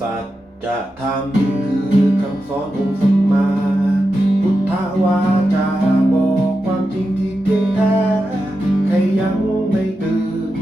สัจธรรมคือคำสอนองค์สัมมา พุทธวาจาบอกความจริงที่เพียงแท้ใครยังไม่ตื่น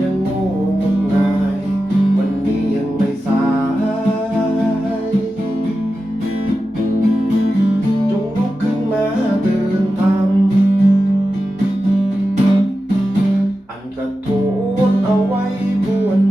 ยังโง่งมงาย วันนี้ยังไม่สาย จงลุกขึ้นมาตื่นทำอันกระโทนเอาไว้บวน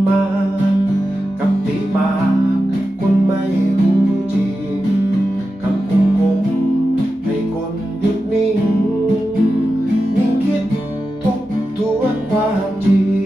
around you.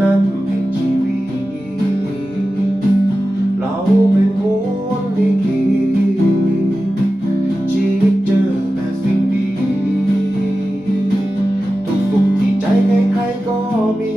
นั้นให้ชีวิต เราเป็นผู้วันนี้คิดชีวิตเจอแต่สิ่งดี ทุกสุขที่ใจใครๆก็มี